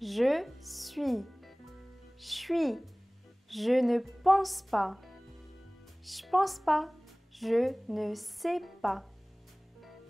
Je suis. Suis. Je ne pense pas. Je pense pas. Je ne sais pas.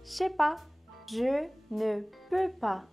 Je sais pas. Je ne peux pas.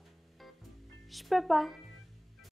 Je peux pas.